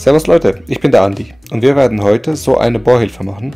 Servus Leute, ich bin der Andi und wir werden heute so eine Bohrhilfe machen.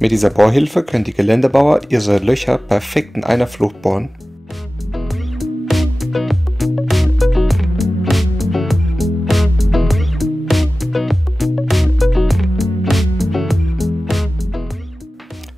Mit dieser Bohrhilfe können die Geländebauer ihre Löcher perfekt in einer Flucht bohren.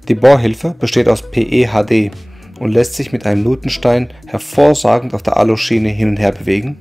Die Bohrhilfe besteht aus PEHD und lässt sich mit einem Nutenstein hervorragend auf der Aluschiene hin und her bewegen.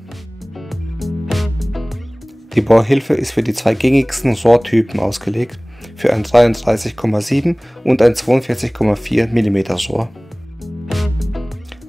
Die Bohrhilfe ist für die zwei gängigsten Rohrtypen ausgelegt, für ein 33,7 und ein 42,4 mm Rohr.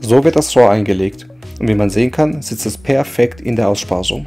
So wird das Rohr eingelegt und wie man sehen kann, sitzt es perfekt in der Aussparsung.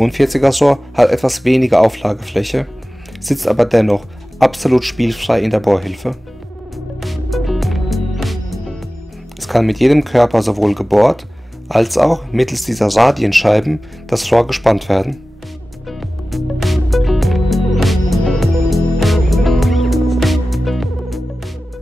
42er Rohr hat etwas weniger Auflagefläche, sitzt aber dennoch absolut spielfrei in der Bohrhilfe. Es kann mit jedem Körper sowohl gebohrt als auch mittels dieser Radienscheiben das Rohr gespannt werden.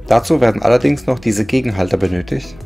Dazu werden allerdings noch diese Gegenhalter benötigt.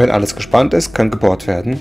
Wenn alles gespannt ist, kann gebohrt werden.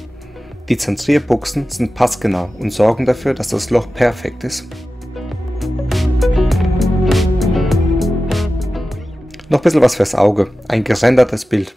Die Zentrierbuchsen sind passgenau und sorgen dafür, dass das Loch perfekt ist. Noch ein bisschen was fürs Auge, ein gerendertes Bild.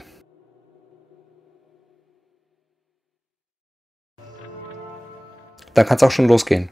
Dann kann es auch schon losgehen.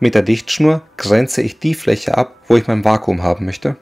Mit der Dichtschnur grenze ich die Fläche ab, wo ich mein Vakuum haben möchte.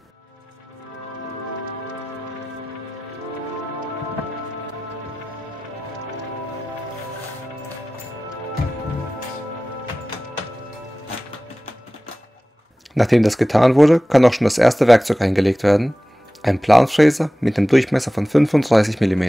Nachdem das getan wurde, kann auch schon das erste Werkzeug eingelegt werden, ein Planfräser mit einem Durchmesser von 35 mm.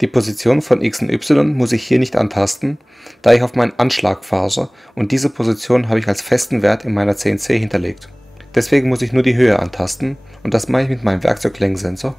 Die Position von x und y muss ich hier nicht antasten, da ich auf meinen Anschlag phase und diese Position habe ich als festen Wert in meiner CNC hinterlegt. Deswegen muss ich nur die Höhe antasten und das mache ich mit meinem Werkzeuglängensensor.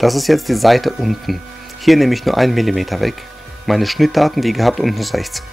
Das ist jetzt die Seite unten. Hier nehme ich nur 1 mm weg. Meine Schnittdaten wie gehabt unten rechts.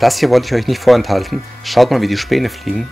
Das hier wollte ich euch nicht vorenthalten. Schaut mal, wie die Späne fliegen.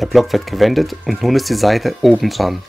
Der Block wird gewendet und nun ist die Seite oben dran.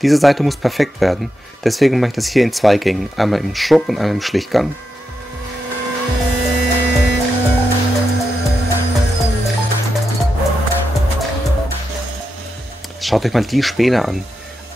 Diese Seite muss perfekt werden, deswegen mache ich das hier in zwei Gängen, einmal im Schrubb und einmal im Schlichtgang. Schaut euch mal die Späne an.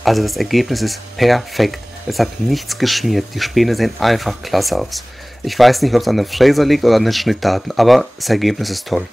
Also das Ergebnis ist perfekt. Es hat nichts geschmiert. Die Späne sehen einfach klasse aus. Ich weiß nicht, ob es an dem Fräser liegt oder an den Schnittdaten, aber das Ergebnis ist toll.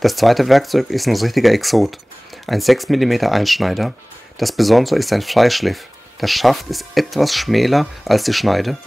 Das zweite Werkzeug ist ein richtiger Exot, ein 6 mm Einschneider. Das Besondere ist sein Freischliff. Der Schaft ist etwas schmäler als die Schneide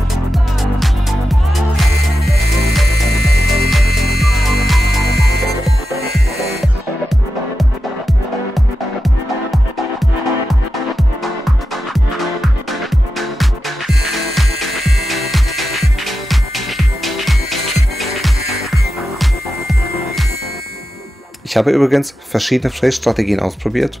habe übrigens verschiedene Frässtrategien ausprobiert.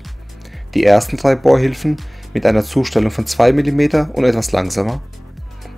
Die ersten drei Bohrhilfen mit einer Zustellung von 2 mm und etwas langsamer.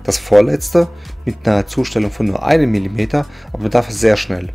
Das vorletzte mit einer Zustellung von nur 1 mm, aber dafür sehr schnell.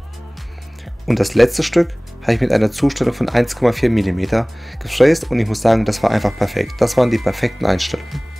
Und das letzte Stück habe ich mit einer Zustellung von 1,4 mm gefräst und ich muss sagen, das war einfach perfekt. Das waren die perfekten Einstellungen.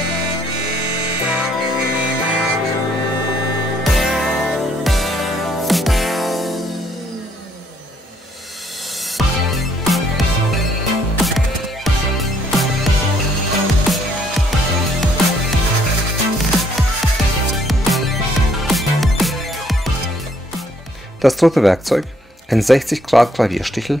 Das dritte Werkzeug, ein 60 Grad Gravierstichel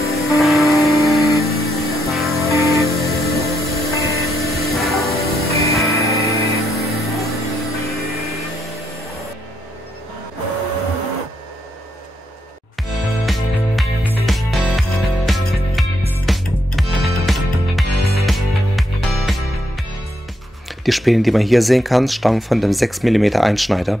Die Späne, die man hier sehen kann, stammen von dem 6 mm Einschneider.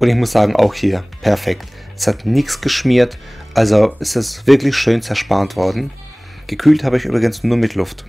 Und ich muss sagen, auch hier perfekt. Es hat nichts geschmiert, also ist es wirklich schön zerspannt worden. Gekühlt habe ich übrigens nur mit Luft.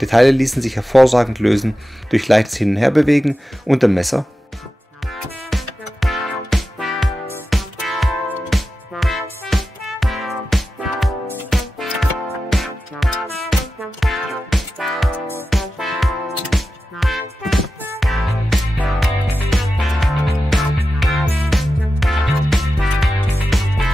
Die Teile ließen sich hervorragend lösen durch leichtes Hin- und Herbewegen und dem Messer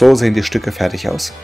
so sehen die Stücke fertig aus.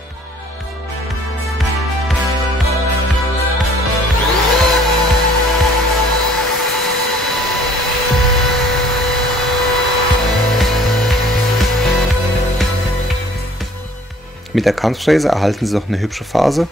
Mit der Kantfräse erhalten sie noch eine hübsche Phase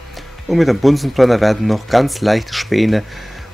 und mit dem Bunsenbrenner werden noch ganz leichte Späne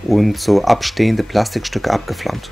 und so abstehende Plastikstücke abgeflammt.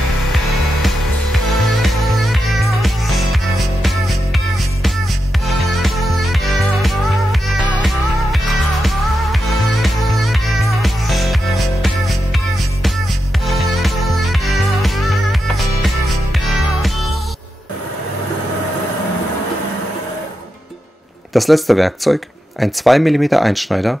Das letzte Werkzeug, ein 2 mm Einschneider,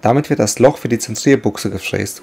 damit wird das Loch für die Zentrierbuchse gefräst.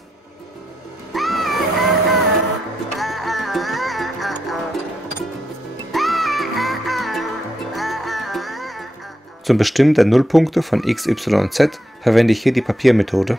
Zum Bestimmen der Nullpunkte von x, y und z verwende ich hier die Papiermethode.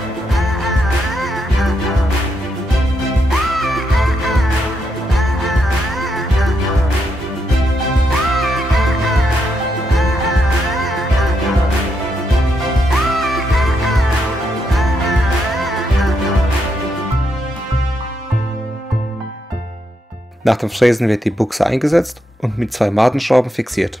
Nach dem Fräsen wird die Buchse eingesetzt und mit zwei Madenschrauben fixiert.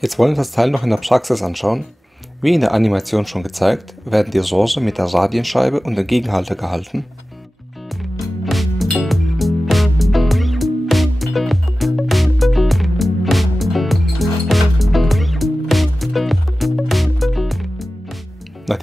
Jetzt wollen wir das Teil noch in der Praxis anschauen. Wie in der Animation schon gezeigt, werden die Soße mit der Radienscheibe und dem Gegenhalter gehalten.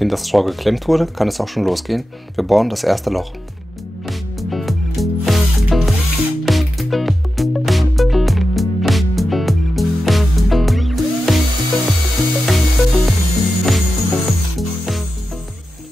Das Rohr geklemmt wurde, kann es auch schon losgehen. Wir bohren das erste Loch.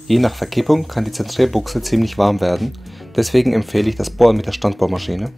Je nach Verkippung kann die Zentrierbuchse ziemlich warm werden, deswegen empfehle ich das Bohren mit der Standbohrmaschine.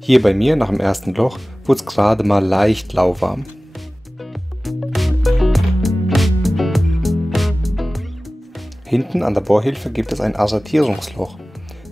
Hier bei mir nach dem ersten Loch wurde es gerade mal leicht lauwarm. Hinten an der Bohrhilfe gibt es ein Assortierungsloch.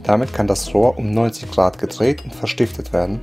Damit kann das Rohr um 90 Grad gedreht und verstiftet werden.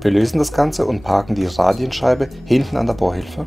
Wir lösen das Ganze und parken die Radienscheibe hinten an der Bohrhilfe.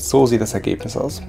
Und so sieht das Ergebnis aus.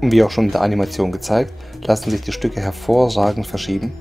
Wie auch schon in der Animation gezeigt, lassen sich die Stücke hervorragend verschieben.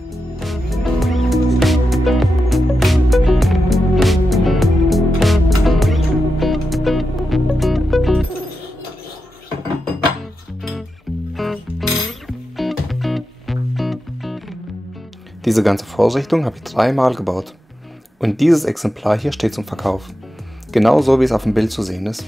Diese ganze Vorrichtung habe ich dreimal gebaut. Und dieses Exemplar hier steht zum Verkauf. Genauso wie es auf dem Bild zu sehen ist.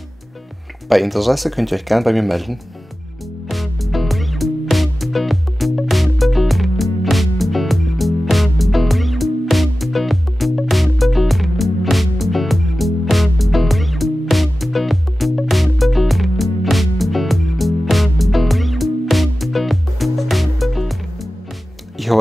Bei Interesse könnt ihr euch gern bei mir melden.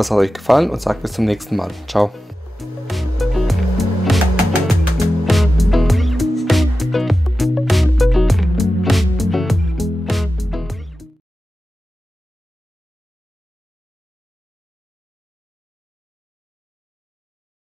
Es hat euch gefallen und sagt bis zum nächsten Mal. Ciao.